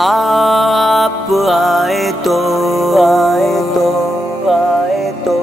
आप आए तो आए तो आए तो।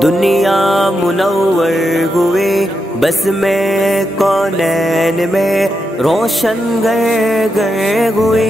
दुनिया मुनवर हुए बस में कौनैन में रोशन गए गए हुए।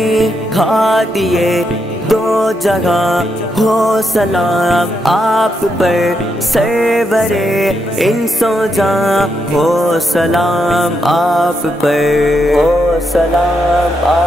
खा दिए दो जगह हो सलाम आप पर। सरवरे इन सो जा हो सलाम आप पर। हो सलाम आप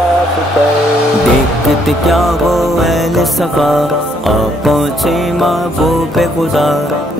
देखते क्या वो एल सफ़ा? आप पहुँचे महबूब खुदा।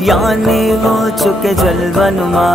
यानी हो चुके जलवनुमा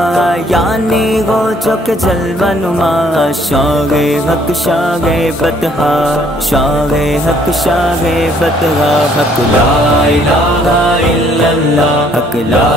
यानी हो चुके जलवनुमा शागे हक, शागे बतहा शागे हक, शागे बतहा हक ला इलाहा इल्लल्लाह, हक ला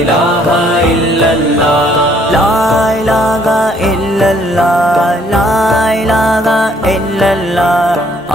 इलाहा इल्लल्लाह। ला इलाहा इल्लल्लाह, ला इलाहा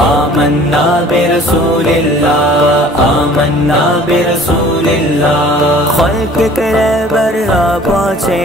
आमन्ना बिरसूलिल्लाह आमन्ना बिरसूलिल्लाह खल्क के रहबर आ पहुँचे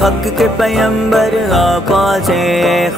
हक के पैम्बर आ पहुँचे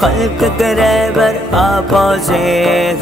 खल्क के रहबर आ पहुँचे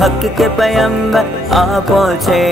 हक के पैम्बर आ पहुँचे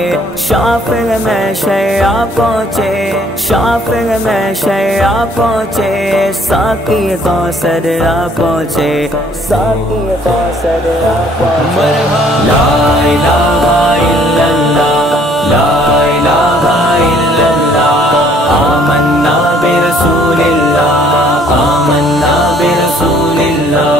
शाफ में शय आ पहुँचे शाफ में शय आ पहुँचे साकी कौसर आ पहुँचे साकी कौसर आ पहुँचे ला इलाहा इल्लल्लाह ला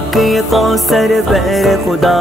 साकी कौसर बैर खुदा।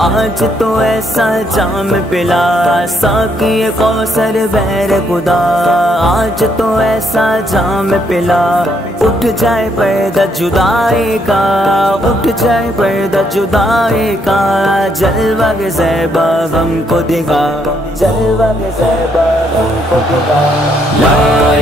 आज तो ऐसा जाम पिला। साकी कौसर बैर खुदा। आज तो ऐसा जाम पिला। उठ जाए पैदा जुदाई का। उठ जाए पैदा जुदाई का। जलवा के जैबा हमको दिखा। जलवा के जैबा हमको दिखा। ला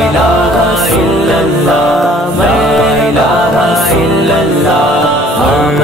इलाहा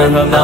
आमन्ना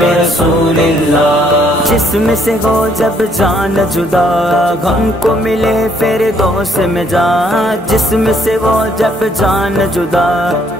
बिरसूलिल्लाह। जिसम से हो जब जान जुदा हमको मिले फिर दोस्त में जा। जिसम से वो जब जान जुदा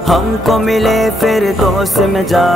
हमको मिले फिर दोस्त में जा।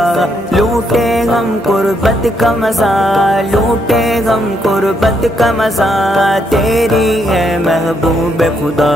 लूटे गम कुर्बत का मज़ा, लूटे गम कुर्बत का मज़ा। तेरी है महबूब खुदा,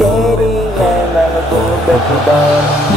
तेरी है महबूब खुदा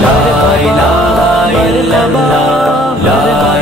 ला इलाहा इल्लल्लाह ला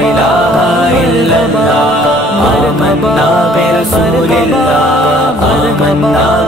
इलाहा इल्लल्लाह आमन्ना बिरसूलिल्लाह।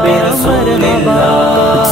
बिरसूलिल्लाह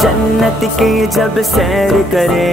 जन्नत की जब सैर करे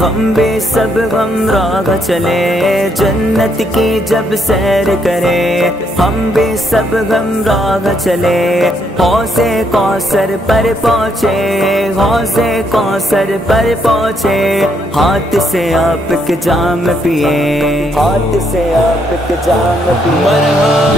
गम बे सब गम राग चले। जन्नत की जब सैर करे हम बे सब गम राग चले। हौसे कौसर पर पहुँचे हौसे कौसर पर पहुँचे। हाथ से आपके जाम पिए। हाथ से आपके जाम पिए।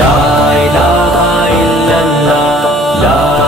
ला इलाहा इल्लल्लाह। ला इलाहा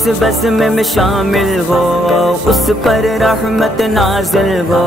जो इस बस में में शामिल हो उस पर रहमत नाजिल हो।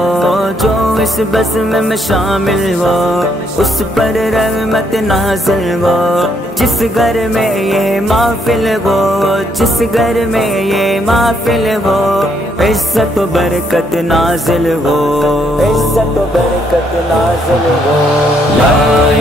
जो इस बस में में शामिल हो उस पर रहमत नाजिल हो। जिस घर में ये महफिल हो जिस घर में ये महफिल हो इज़्ज़त बरकत नाजिल हो। इज़्ज़त बरकत नाजिल हो। ला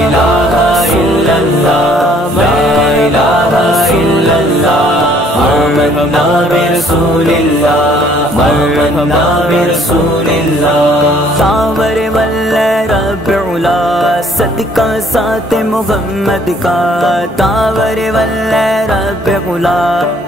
इलाहा इल्लल्लाह। आमन्ना बिरसूलिल्लाह आमन्ना बिरसूलिल्लाह सदका साथ मोहम्मद का तावर वल्ल रब्बुला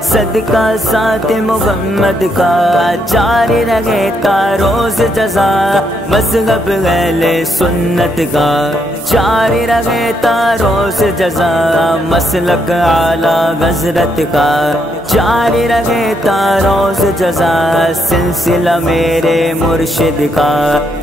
सदका साथ मोहम्मद का जारी रहे का रोज जजा। मज़हब गले सुन्नत का जारी रहे ता रोज जजा। मसलक आला गजरत का जारी रहे ता रोज जजा। सिलसिला मेरे मुर्शिद का।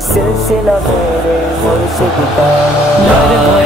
सिलसिला मेरे मुर्शिद का। ला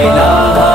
इलाहा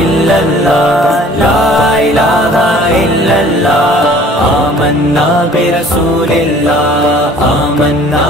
इल्लल्लाह ला इलाहा इल्लल्लाह आमन्ना बिरसूलिल्लाह आमन्ना